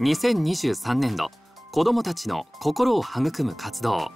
2023年度子どもたちの心を育む活動。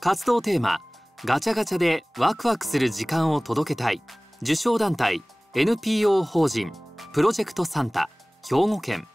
活動テーマガチャガチャでワクワクする時間を届けたい。受賞団体 NPO 法人プロジェクトサンタ兵庫県。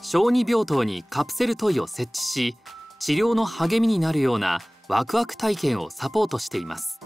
小児病棟にカプセルトイを設置し治療の励みになるようなワクワク体験をサポートしています。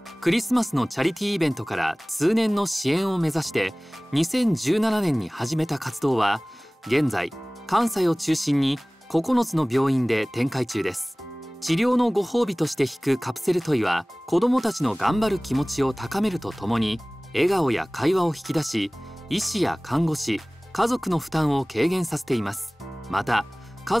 クリスマスのチャリティーイベントから通年の支援を目指して2017年に始めた活動は現在関西を中心に9つの病院で展開中です。治療のご褒美として引くカプセルトイは子どもたちの頑張る気持ちを高めるとともに笑顔や会話を引き出し医師や看護師家族の負担を軽減させています。また家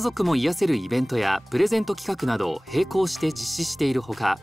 族も癒せるイベントやプレゼント企画などを並行して実施しているほか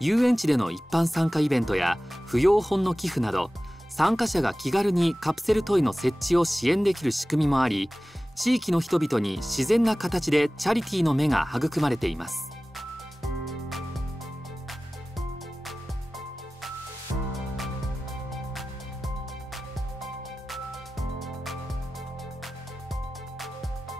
遊園地での一般参加イベントや不要本の寄付など参加者が気軽にカプセルトイの設置を支援できる仕組みもあり地域の人々に自然な形でチャリティーの目が育まれています。